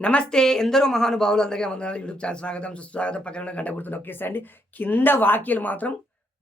నమస్తే ఎందరో మహానుభావులు అందరికీ వందనాలు యూట్యూబ్ ఛానల్ స్వాగతం సుస్వాగతం. పక్కన గంట గుర్తు నొక్కేసండి కింద వాక్యాలు మాత్రం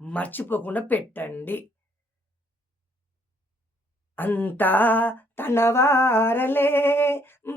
మర్చిపోకుండా పెట్టండి. అంతా తన వారలే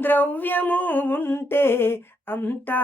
ద్రవ్యము ఉంటే అంతా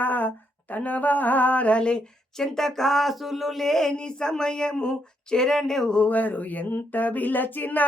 తన వారలే. చింతకాసులు లేని సమయము చెరనెవ్వరు ఎంత విలచినా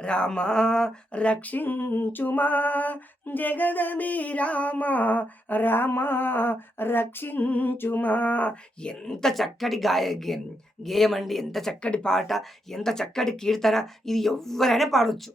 రామా రక్షించుమా జగదమి రామా రామా రక్షించుమా. ఎంత చక్కటి గాయ గే- గేయం అండి ఎంత చక్కటి పాట ఎంత చక్కటి కీర్తన ఇది ఎవరైనా పాడొచ్చు.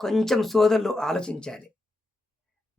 కొంచెం సోదరులు ఆలోచించాలి.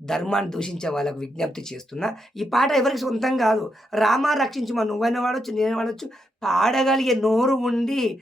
ధర్మాన్ని దూషించే వాళ్ళకు విజ్ఞప్తి చేస్తున్నా ఈ పాట ఎవరికి సొంతం కాదు. రామా రక్షించుమా నువ్వైనా వాడొచ్చు నేను వాడొచ్చు పాడగలిగే నోరు ఉండి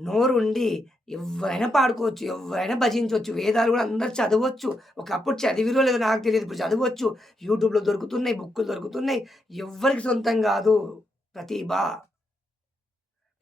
నోరు ఉండి ఎవరైనా పాడుకోవచ్చు ఎవరైనా భజించవచ్చు వేదాలు కూడా అందరు చదవచ్చు. ఒకప్పుడు చదివిరో లేదో నాకు తెలియదు ఇప్పుడు చదవచ్చు. యూట్యూబ్లో దొరుకుతున్నాయి బుక్కులు దొరుకుతున్నాయి. ఎవరికి సొంతం కాదు. ప్రతిభ.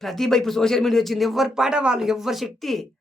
ప్రతిభ ఇప్పుడు సోషల్ మీడియా వచ్చింది. ఎవరి పాట వాళ్ళు ఎవరి శక్తి?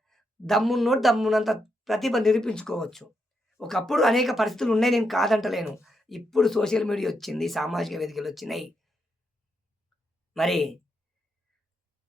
దమ్మున్నోడు దమ్మునంత ప్రతిభ నిరూపించుకోవచ్చు. ఒకప్పుడు అనేక పరిస్థితులు ఉన్నాయి నేను కాదంటలేను. ఇప్పుడు సోషల్ మీడియా వచ్చింది సామాజిక వేదికలు వచ్చినాయి. మరి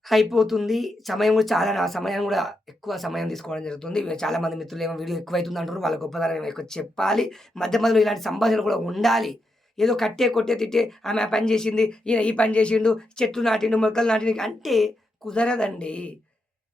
అయిపోతుంది సమయం కూడా చాలా నా సమయం కూడా ఎక్కువ సమయం తీసుకోవడం జరుగుతుంది. చాలా మంది మిత్రులు ఏమో వీడియో ఎక్కువ అవుతుంది అంటారు. వాళ్ళ గొప్పదనం ఎక్కువ చెప్పాలి. మధ్య మధ్యలో ఇలాంటి సంభాషణ కూడా ఉండాలి. ఏదో కట్టే కొట్టే తిట్టే ఆమె పని చేసింది ఈయన ఈ పని చేసిండు చెట్లు నాటిండు మొక్కలు నాటిండు అంటే కుదరదండి.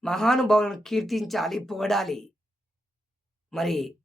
మహానుభావులను కీర్తించాలి పొగడాలి. మరి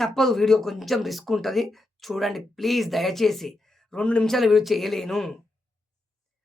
తప్పదు. వీడియో కొంచెం రిస్క్ ఉంటుంది. చూడండి ప్లీజ్. దయచేసి రెండు నిమిషాలు వీడియో చేయలేను.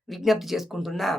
విజ్ఞప్తి చేసుకుంటున్నా.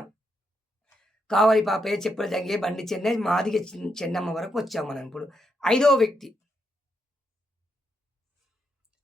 కావాలి పాపయ్య చెప్పుల జంగే బండి చెన్నై మాదిగ చిన్- చెన్నమ్మ వరకు వచ్చాం మనం ఇప్పుడు. ఐదో వ్యక్తి.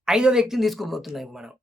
ఐదో వ్యక్తిని తీసుకుపోతున్నాం మనం.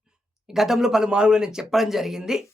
గతంలో పలుమార్లు నేను చెప్పడం జరిగింది.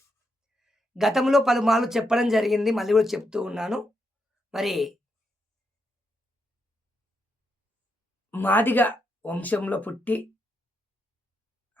గతంలో పలుమార్లు చెప్పడం జరిగింది మళ్ళీ కూడా చెప్తూ ఉన్నాను. మరి మాదిగ వంశంలో పుట్టి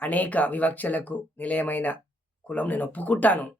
అనేక వివక్షలకు నిలయమైన కులం నేను ఒప్పుకుంటాను.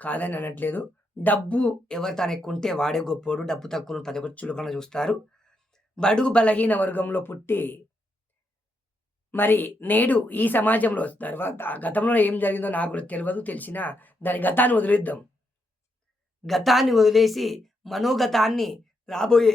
కాదని అనట్లేదు. డబ్బు ఎవరు తాను ఎక్కువ ఉంటే వాడే గొప్పోడు డబ్బు తక్కువ ప్రతి ఒక్కరు చులకన చూస్తారు. బడుగు బలహీన వర్గంలో పుట్టి మరి నేడు ఈ సమాజంలో తర్వాత గతంలో ఏం జరిగిందో నాకు కూడా తెలియదు తెలిసిన దాని గతాన్ని వదిలేద్దాం. గతాన్ని వదిలేసి మనోగతాన్ని రాబోయే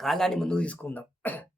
కాలాన్ని ముందుకు తీసుకుందాం.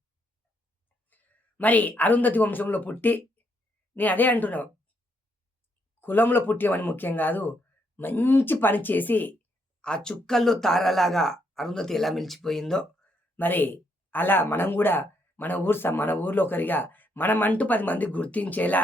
మరి అరుంధతి వంశంలో పుట్టి నేను అదే అంటున్నా కులంలో పుట్టేవని ముఖ్యం కాదు మంచి పని చేసి ఆ చుక్కల్లో తారలాగా అరుంధతి ఎలా మిలిచిపోయిందో మరి అలా మనం కూడా మన ఊరు స- మన ఊర్లో ఒకరిగా మనం అంటూ పది మంది గుర్తించేలా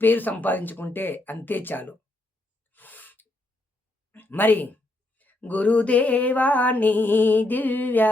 పేరు సంపాదించుకుంటే అంతే చాలు. మరి గురుదేవా నీ దివ్య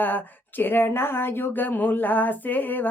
చిరణాయుగముల సేవ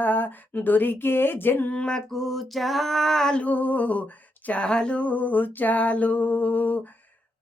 దొరికే జన్మకు చాలు. చాలు చాలు.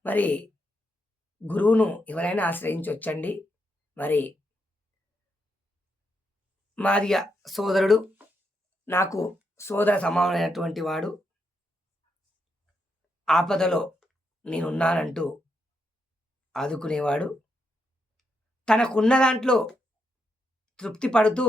మరి గురువును ఎవరైనా ఆశ్రయించవచ్చండి మరి మార్య సోదరుడు నాకు సోదర సమానమైనటువంటి వాడు ఆపదలో నేనున్నానంటూ ఆదుకునేవాడు తనకున్న దాంట్లో తృప్తి పడుతూ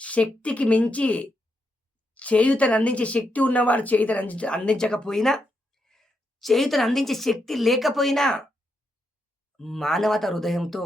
శక్తికి మించి చేయుతను అందించే శక్తి ఉన్నవాడు చేయుతను అందించ అందించకపోయినా చేయుతను అందించే శక్తి లేకపోయినా మానవత హృదయంతో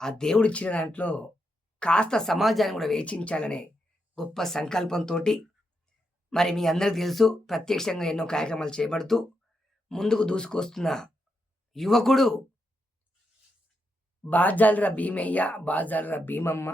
ఆ దేవుడు ఇచ్చిన దాంట్లో కాస్త సమాజాన్ని కూడా వేచించాలనే గొప్ప సంకల్పంతో మరి మీ అందరికి తెలుసు ప్రత్యక్షంగా ఎన్నో కార్యక్రమాలు చేపడుతూ ముందుకు దూసుకొస్తున్న యువకుడు బాజాలర భీమయ్య బాజాలర భీమమ్మ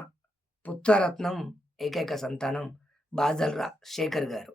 పుత్రరత్నం ఏకైక సంతానం బాజల్రా శేఖర్ గారు.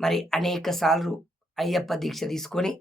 మరి అనేక సార్లు అయ్యప్ప దీక్ష తీసుకొని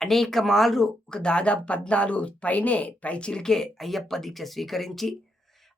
అనేక మార్లు ఒక దాదాపు పద్నాలుగు పైనే పైచిలికే అయ్యప్ప దీక్ష స్వీకరించి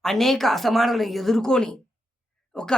అనేక అసమానాలను ఎదుర్కొని ఒక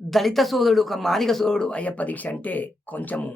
దళిత సోదరుడు ఒక మాదిగ సోదరుడు అయ్యప్ప దీక్ష అంటే కొంచెము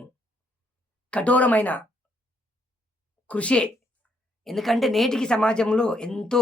కఠోరమైన కృషే. ఎందుకంటే నేటికి సమాజంలో ఎంతో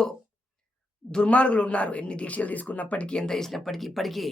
దుర్మార్గులు ఉన్నారు ఎన్ని దీక్షలు తీసుకున్నప్పటికీ ఎంత చేసినప్పటికీ ఇప్పటికీ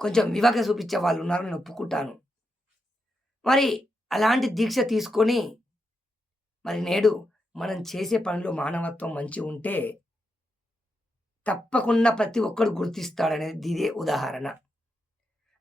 కొంచెం వివక చూపించే వాళ్ళు ఉన్నారు నేను ఒప్పుకుంటాను. మరి అలాంటి దీక్ష తీసుకొని మరి నేడు మనం చేసే పనిలో మానవత్వం మంచి ఉంటే తప్పకుండా ప్రతి ఒక్కడు గుర్తిస్తాడనేది ఇదే ఉదాహరణ.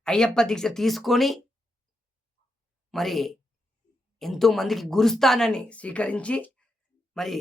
అయ్యప్ప దీక్ష తీసుకొని మరి ఎంతోమందికి గురుస్తానని గురుస్థానాన్ని స్వీకరించి మరి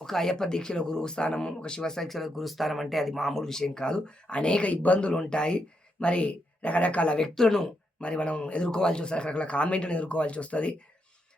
ఒక అయ్యప్ప దీక్షలో గురువు స్థానం ఒక శివ దీక్షలో గురుస్థానం అంటే అది మామూలు విషయం కాదు. అనేక ఇబ్బందులు ఉంటాయి. మరి రకరకాల వ్యక్తులను మరి మనం ఎదుర్కోవాల్సి వస్తుంది రకరకాల కామెంట్లను ఎదుర్కోవాల్సి వస్తుంది.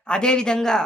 అదేవిధంగా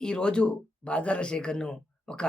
ఈరోజు బాజార శేఖర్ను ఒక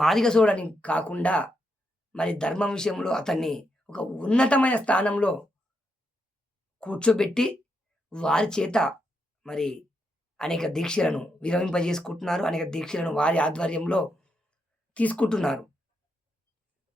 మాదిగ చూడని కాకుండా మరి ధర్మం విషయంలో అతన్ని ఒక ఉన్నతమైన స్థానంలో కూర్చోబెట్టి వారి చేత మరి అనేక దీక్షలను విరమింపజేసుకుంటున్నారు అనేక దీక్షలను వారి ఆధ్వర్యంలో తీసుకుంటున్నారు.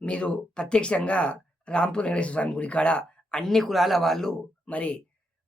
మీరు ప్రత్యక్షంగా రాంపూర్ వెంకటేశ్వర స్వామి గుడి కాడ అన్ని కులాల వాళ్ళు మరి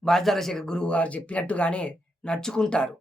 బాజారశేఖర్ గురువు గారు చెప్పినట్టుగానే నడుచుకుంటారు.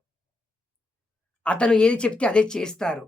అతను ఏది చెప్తే అదే చేస్తారు.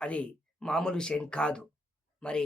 అది మామూలు విషయం కాదు. మరి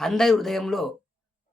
అందరి హృదయంలో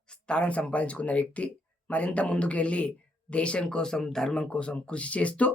స్థానం సంపాదించుకున్న వ్యక్తి మరింత ముందుకు వెళ్ళి దేశం కోసం ధర్మం కోసం కృషి చేస్తూ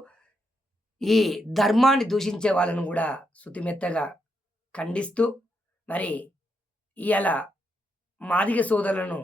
ఈ ధర్మాన్ని దూషించే వాళ్ళను కూడా శుతిమెత్తగా ఖండిస్తూ మరి ఇవాళ మాదిగ సోదరులను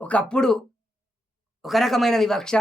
ఒకప్పుడు ఒక రకమైన వివక్ష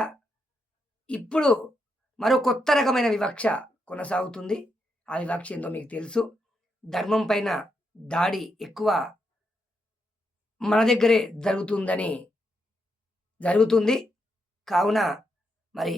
ఇప్పుడు మరో కొత్త రకమైన వివక్ష కొనసాగుతుంది. ఆ వివక్ష ఏందో మీకు తెలుసు. ధర్మం పైన దాడి ఎక్కువ మన దగ్గరే జరుగుతుందని జరుగుతుంది. కావున మరి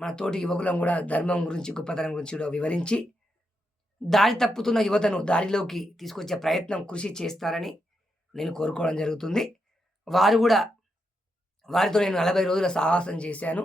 మన తోటి యువకులను కూడా ధర్మం గురించి గొప్పతనం గురించి కూడా వివరించి దారి తప్పుతున్న యువతను దారిలోకి తీసుకొచ్చే ప్రయత్నం కృషి చేస్తారని నేను కోరుకోవడం జరుగుతుంది. వారు కూడా వారితో నేను నలభై రోజుల సాహసం చేశాను.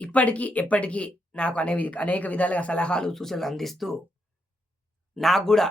ఇప్పటికీ ఎప్పటికీ నాకు అనే అనేక విధాలుగా సలహాలు సూచనలు అందిస్తూ నాకు కూడా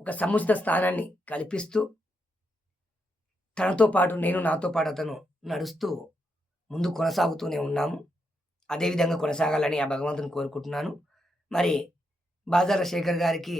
ఒక సముచిత స్థానాన్ని కల్పిస్తూ తనతో పాటు నేను నాతో పాటు అతను నడుస్తూ ముందు కొనసాగుతూనే ఉన్నాము. అదేవిధంగా కొనసాగాలని ఆ భగవంతుని కోరుకుంటున్నాను. మరి బాజాల శేఖర్ గారికి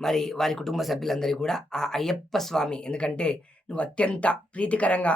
మరి వారి కుటుంబ సభ్యులందరికీ కూడా ఆ అయ్యప్ప స్వామి ఎందుకంటే నువ్వు అత్యంత ప్రీతికరంగా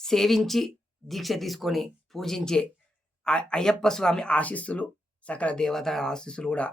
సేవించి దీక్ష తీసుకొని పూజించే అయ్యప్ప స్వామి ఆశీస్సులు సకల దేవత ఆశీస్సులు కూడా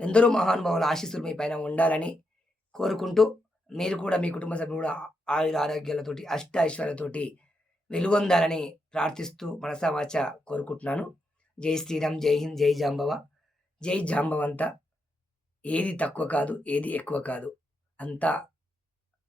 ఎందరో మహానుభావుల ఆశీస్సులు మీ పైన ఉండాలని కోరుకుంటూ మీరు కూడా మీ కుటుంబ సభ్యులు కూడా ఆయుర ఆరోగ్యాలతోటి అష్ట ఐశ్వర్యాలతోటి వెలుగొందాలని ప్రార్థిస్తూ మనసావాచ కోరుకుంటున్నాను. జై శ్రీరామ్ జై హింద్ జై జాంబవ. జై జాంబవంత. ఏది తక్కువ కాదు ఏది ఎక్కువ కాదు. అంతా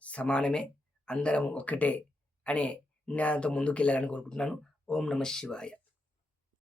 సమానమే. అందరం ఒక్కటే అనే జ్ఞానంతో ముందుకెళ్ళాలని కోరుకుంటున్నాను. ఓం నమ శివాయ.